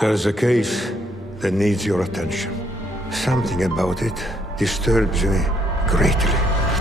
There is a case that needs your attention. Something about it disturbs me greatly.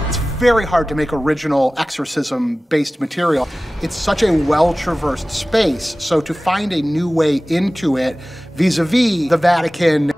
It's very hard to make original exorcism based material. It's such a well traversed space, so to find a new way into it vis a vis the Vatican.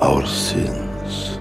Our sins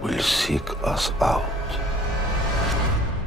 will seek us out.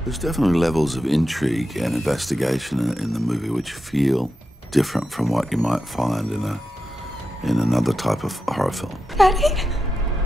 There's definitely levels of intrigue and investigation in, in the movie which feel different from what you might find in a in another type of horror film. Daddy?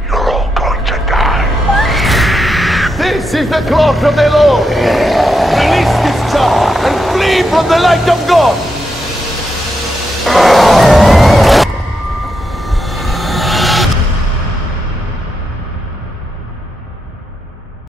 You're all going to die. this is the cloth of the Lord. Release this child and flee from the light of God.